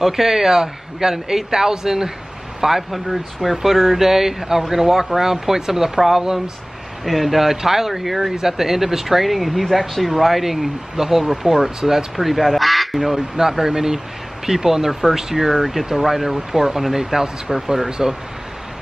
Okay, uh, we got an 8,500 square footer today. Uh, we're gonna walk around, point some of the problems. And uh, Tyler here, he's at the end of his training and he's actually writing the whole report. So that's pretty bad. You know, not very many people in their first year get to write a report on an 8,000 square footer. So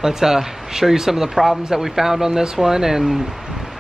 let's uh, show you some of the problems that we found on this one and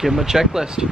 give them a checklist.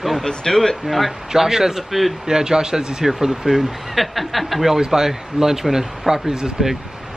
Cool. Yeah. Let's do it. Yeah. All right. Josh says- for the food. Yeah, Josh says he's here for the food. we always buy lunch when a property is this big.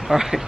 All right.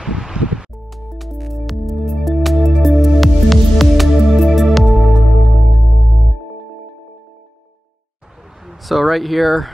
So right here,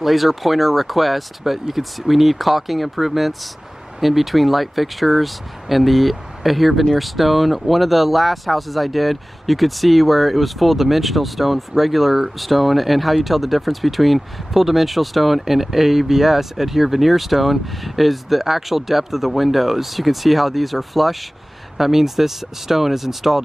laser pointer request, but you can see we need caulking improvements in between light fixtures and the adhere veneer stone. One of the last houses I did, you could see where it was full dimensional stone, regular stone, and how you tell the difference between full dimensional stone and AVS, adhere veneer stone, is the actual depth of the windows. You can see how these are flush. That means this stone is installed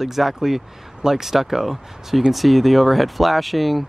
exactly like stucco. So you can see the overhead flashing,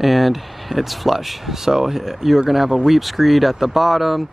and it's flush. So you're gonna have a weep screed at the bottom.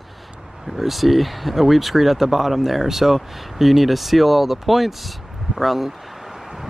You see a weep screed at the bottom there. So you need to seal all the points around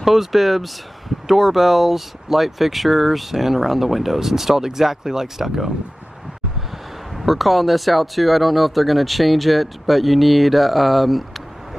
hose bibs, doorbells, light fixtures, and around the windows, installed exactly like stucco. We're calling this out too. I don't know if they're gonna change it, but you need um,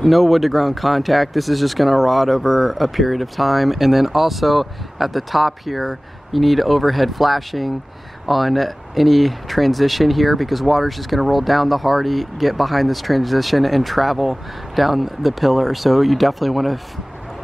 no wood to ground contact. This is just gonna rot over a period of time. And then also at the top here, you need overhead flashing on any transition here because water is just gonna roll down the Hardie, get behind this transition and travel down the pillar. So you definitely wanna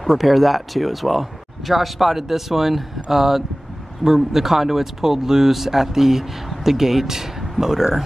repair that too as well. Josh spotted this one, uh, where the conduit's pulled loose at the, the gate motor.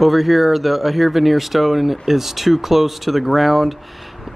Over here, the adhere veneer stone is too close to the ground.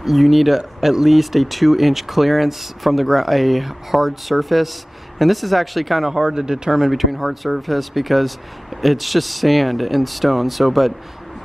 You need a, at least a two inch clearance from the ground, a hard surface. And this is actually kind of hard to determine between hard surface because it's just sand and stone. So, but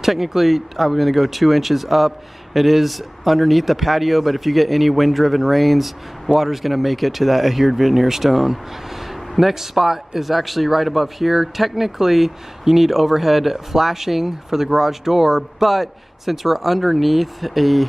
technically I'm gonna go two inches up. It is underneath the patio, but if you get any wind driven rains, water's gonna make it to that adhered veneer stone. Next spot is actually right above here. Technically, you need overhead flashing for the garage door, but since we're underneath a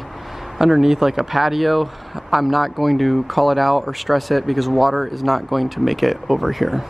underneath like a patio, I'm not going to call it out or stress it because water is not going to make it over here.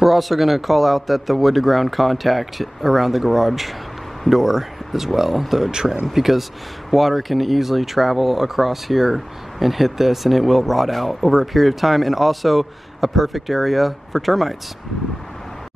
We're also going to call out that the wood to ground contact around the garage door as well, the trim, because water can easily travel across here and hit this and it will rot out over a period of time and also a perfect area for termites.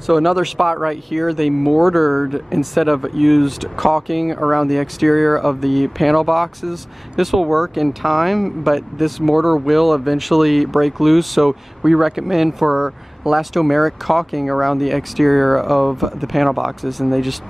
So another spot right here, they mortared instead of used caulking around the exterior of the panel boxes. This will work in time, but this mortar will eventually break loose. So we recommend for elastomeric caulking around the exterior of the panel boxes and they just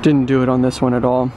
didn't do it on this one at all.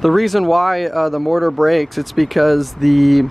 The reason why uh, the mortar breaks, it's because the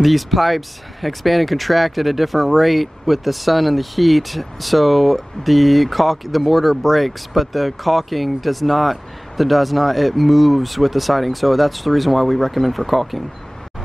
these pipes expand and contract at a different rate with the sun and the heat so the caulk the mortar breaks but the caulking does not that does not it moves with the siding. So that's the reason why we recommend for caulking.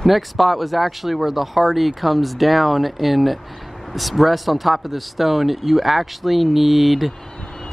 Next spot was actually where the Hardie comes down and rests on top of the stone. You actually need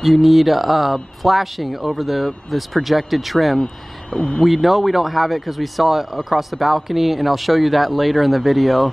you need a flashing over the this projected trim we know we don't have it because we saw it across the balcony and I'll show you that later in the video.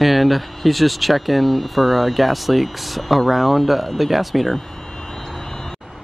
And he's just checking for uh, gas leaks around uh, the gas meter.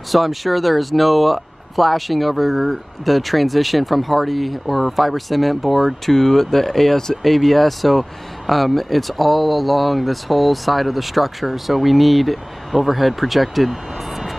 So I'm sure there is no flashing over the transition from Hardie or fiber cement board to the AS, AVS so um, it's all along this whole side of the structure. So we need overhead projected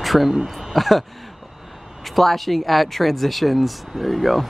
trim flashing at transitions. There you go.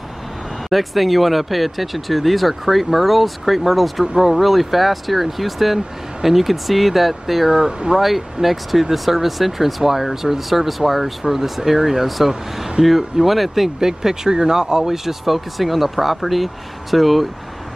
Next thing you want to pay attention to, these are crepe myrtles. Crepe myrtles grow really fast here in Houston and you can see that they are right next to the service entrance wires or the service wires for this area. So you, you want to think big picture, you're not always just focusing on the property. So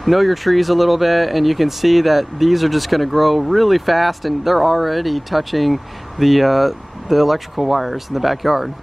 know your trees a little bit and you can see that these are just going to grow really fast and they're already touching the, uh, the electrical wires in the backyard.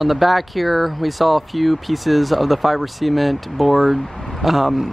On the back here, we saw a few pieces of the fiber cement board, um,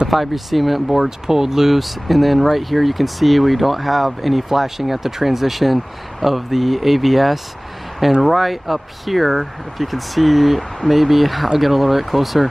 the fiber cement boards pulled loose. And then right here, you can see we don't have any flashing at the transition of the AVS. And right up here, if you can see, maybe I'll get a little bit closer.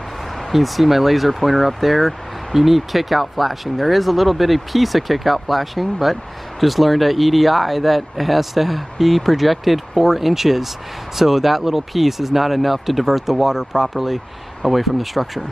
You can see my laser pointer up there. You need kick out flashing. There is a little bit of piece of kick out flashing, but just learned at EDI that it has to be projected four inches. So that little piece is not enough to divert the water properly away from the structure.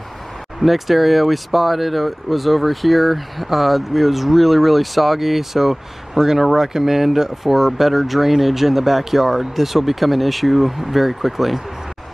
Next area we spotted uh, was over here. Uh, it was really, really soggy, so we're gonna recommend for better drainage in the backyard. This will become an issue very quickly.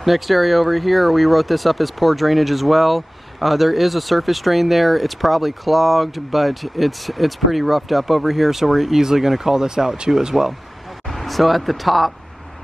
Next area over here, we wrote this up as poor drainage as well. Uh, there is a surface drain there. It's probably clogged, but it's it's pretty roughed up over here, so we're easily going to call this out too as well. So at the top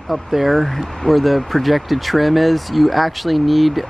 up there, where the projected trim is, you actually need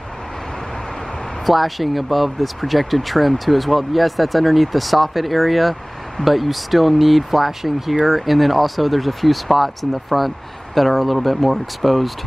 flashing above this projected trim too as well. Yes, that's underneath the soffit area, but you still need flashing here. And then also there's a few spots in the front that are a little bit more exposed.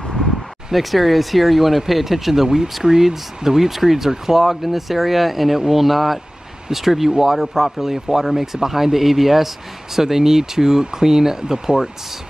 Next area is here. You want to pay attention to the weep screeds. The weep screeds are clogged in this area and it will not distribute water properly if water makes it behind the AVS. So they need to clean the ports.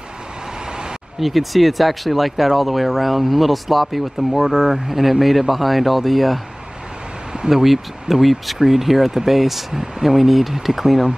And you can see it's actually like that all the way around. A little sloppy with the mortar and it made it behind all the uh, the weep the weep screed here at the base and we need to clean them.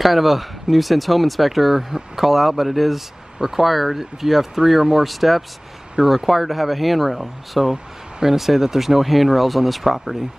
Kind of a nuisance home inspector call out, but it is required. If you have three or more steps, you're required to have a handrail. So we're going to say that there's no handrails on this property.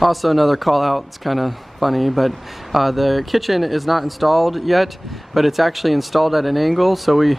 Also another call out, it's kind of funny, but uh, the kitchen is not installed yet, but it's actually installed at an angle. So we,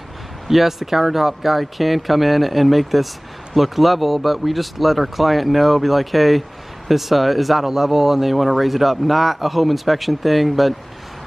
yes, the countertop guy can come in and make this look level, but we just let our client know, be like, hey, this uh, is out of level and they want to raise it up. Not a home inspection thing, but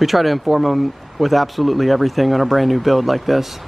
we try to inform them with absolutely everything on a brand new build like this.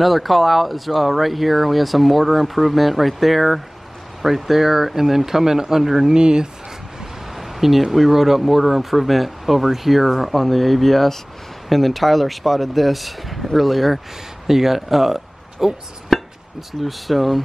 Another call out is uh, right here. We have some mortar improvement right there, right there, and then coming underneath, we wrote up mortar improvement over here on the AVS. And then Tyler spotted this earlier. You got, uh, oh, it's loose stone.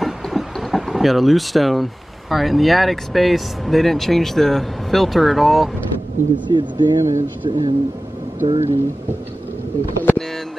You got a loose stone. All right, in the attic space, they didn't change the filter at all. You can see it's damaged and dirty.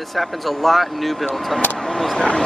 This happens a lot in new builds. Almost every new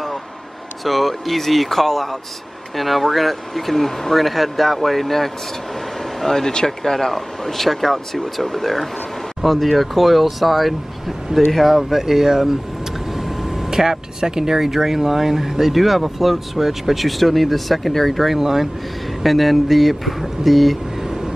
build. So easy call outs. And uh, we're gonna you can we're gonna head that way next uh, to check that out. Check out and see what's over there. On the uh, coil side, they have a um, capped secondary drain line. They do have a float switch, but you still need the secondary drain line. And then the, the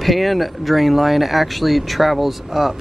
pan drain line actually travels up.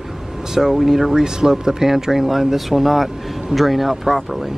So we need to reslope the pan drain line. This will not drain out properly.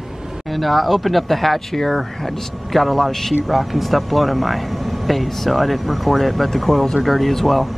And I uh, opened up the hatch here. I just got a lot of sheetrock and stuff blown in my face, so I didn't record it, but the coils are dirty as well.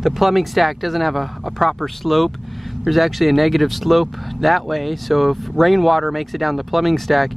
The plumbing stack doesn't have a, a proper slope. There's actually a negative slope that way, so if rainwater makes it down the plumbing stack,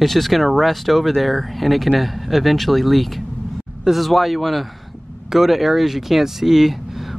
it's just gonna rest over there and it can uh, eventually leak. This is why you wanna go to areas you can't see.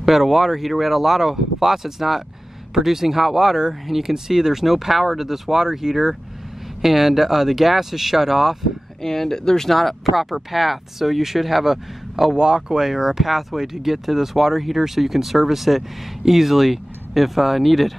We had a water heater, we had a lot of faucets not producing hot water and you can see there's no power to this water heater and uh, the gas is shut off and there's not a proper path so you should have a, a walkway or a pathway to get to this water heater so you can service it easily if uh, needed.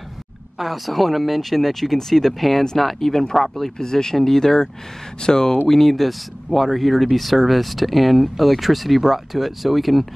I also want to mention that you can see the pan's not even properly positioned either. So we need this water heater to be serviced and electricity brought to it so we can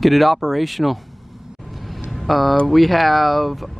get it operational. Uh, we have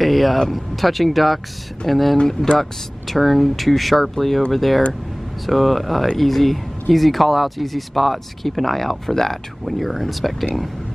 a um, touching ducts and then ducts turn too sharply over there. So uh, easy, easy call outs, easy spots. Keep an eye out for that when you're inspecting.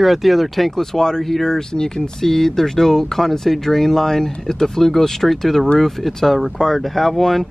Here at the other tankless water heaters and you can see there's no condensate drain line. If the flue goes straight through the roof, it's uh, required to have one.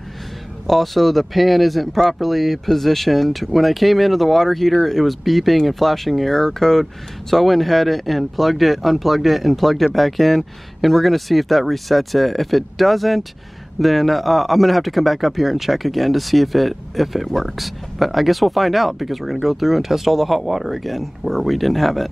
Also, the pan isn't properly positioned. When I came into the water heater, it was beeping and flashing error code. So I went ahead and plugged it, unplugged it, and plugged it back in. And we're gonna see if that resets it. If it doesn't, then uh, I'm gonna have to come back up here and check again to see if it if it works. But I guess we'll find out because we're gonna go through and test all the hot water again where we didn't have it.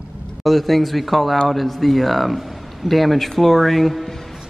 Other things we call out is the um, damaged flooring.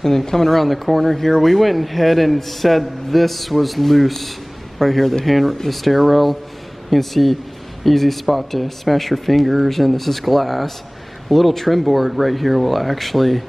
And then coming around the corner here, we went ahead and said this was loose right here, the hand, the stair rail. You can see easy spot to smash your fingers and this is glass. a little trim board right here will actually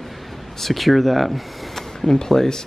secure that in place.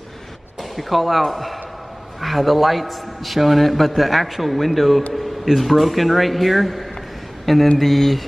We call out uh, the lights showing it, but the actual window is broken right here. And then the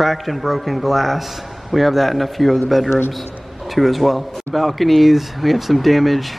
cracked and broken glass, we have that in a few of the bedrooms too as well. Balconies, we have some damage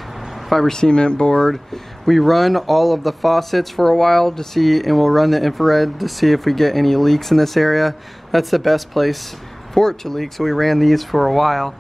fiber cement board. We run all of the faucets for a while to see, and we'll run the infrared to see if we get any leaks in this area. That's the best place for it to leak, so we ran these for a while.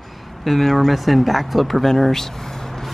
And then we're missing backflow preventers.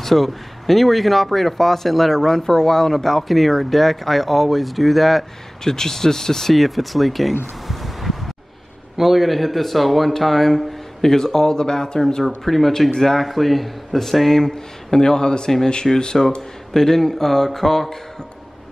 So anywhere you can operate a faucet and let it run for a while on a balcony or a deck, I always do that, just, just, just to see if it's leaking. I'm only gonna hit this uh, one time because all the bathrooms are pretty much exactly the same and they all have the same issues. So they didn't uh, caulk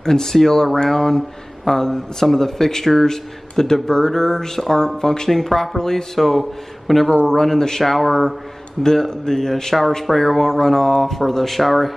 and seal around uh, some of the fixtures. The diverters aren't functioning properly, so whenever we're running the shower, the, the uh, shower sprayer won't run off or the shower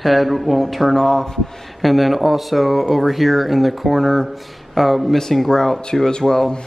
head won't turn off. And then also over here in the corner, uh, missing grout too as well.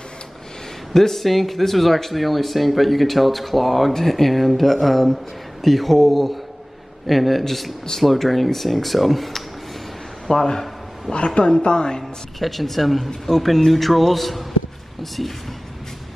This sink, this was actually the only sink, but you can tell it's clogged and uh, um, the hole and it just slow draining sink. So a lot of a lot of fun finds. Catching some open neutrals. Let's see.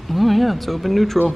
Oh yeah, it's open neutral.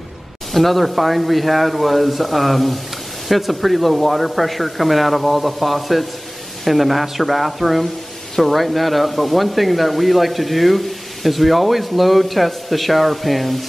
Another find we had was um, we had some pretty low water pressure coming out of all the faucets in the master bathroom. So writing that up. But one thing that we like to do is we always load test the shower pans.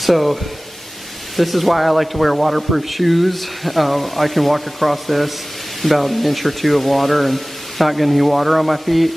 So this is why I like to wear waterproof shoes. Uh, I can walk across this about an inch or two of water and not get any water on my feet.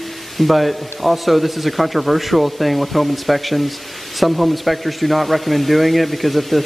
But also this is a controversial thing with home inspections. Some home inspectors do not recommend doing it because if the,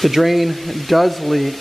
the drain does leak,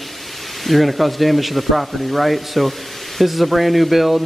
you're gonna cause damage to the property, right? So this is a brand new build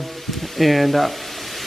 and uh,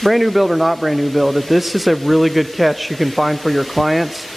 brand new build or not brand new build, this is a really good catch you can find for your clients,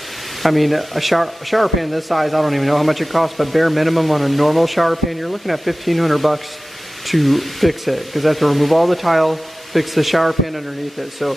I mean, a shower, a shower pan this size, I don't even know how much it costs, but bare minimum on a normal shower pan, you're looking at 1500 bucks to fix it because I have to remove all the tile, fix the shower pan underneath it. So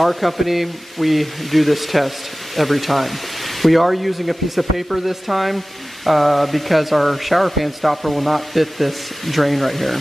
our company, we do this test every time. We are using a piece of paper this time uh, because our shower pan stopper will not fit this drain right here.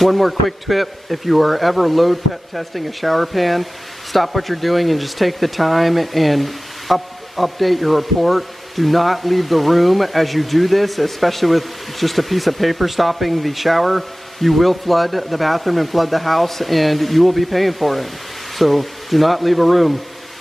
One more quick tip, if you are ever load testing a shower pan, stop what you're doing and just take the time and up update your report. Do not leave the room as you do this, especially with just a piece of paper stopping the shower. You will flood the bathroom and flood the house and you will be paying for it. So do not leave a room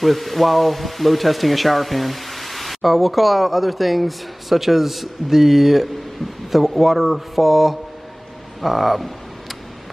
with while load testing a shower pan. Uh, we'll call out other things such as the, the waterfall um,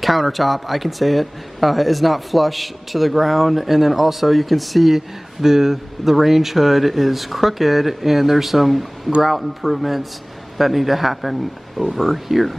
countertop, I can say it, uh, is not flush to the ground. And then also you can see the, the range hood is crooked and there's some grout improvements that need to happen over here.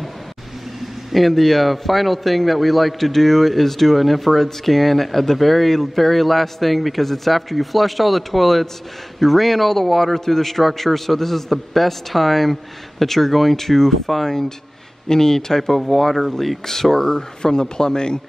And the uh, final thing that we like to do is do an infrared scan at the very, very last thing because it's after you flushed all the toilets, you ran all the water through the structure, so this is the best time that you're going to find any type of water leaks or from the plumbing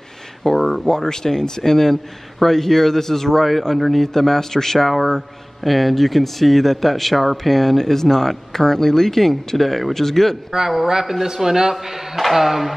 or water stains. And then right here, this is right underneath the master shower and you can see that that shower pan is not currently leaking today, which is good. All right, we're wrapping this one up. Um,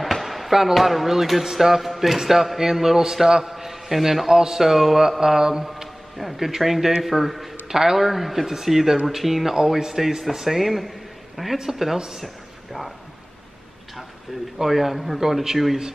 found a lot of really good stuff, big stuff and little stuff. And then also, uh, um, yeah, good training day for Tyler. Get to see the routine always stays the same. I had something else to say, I forgot Oh yeah, we're going to Chuy's.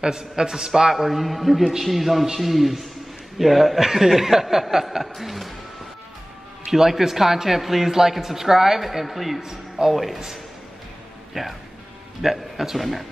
That's that's a spot where you, you get cheese on cheese. Yeah. yeah. if you like this content, please like and subscribe, and please always, yeah, that that's what I meant.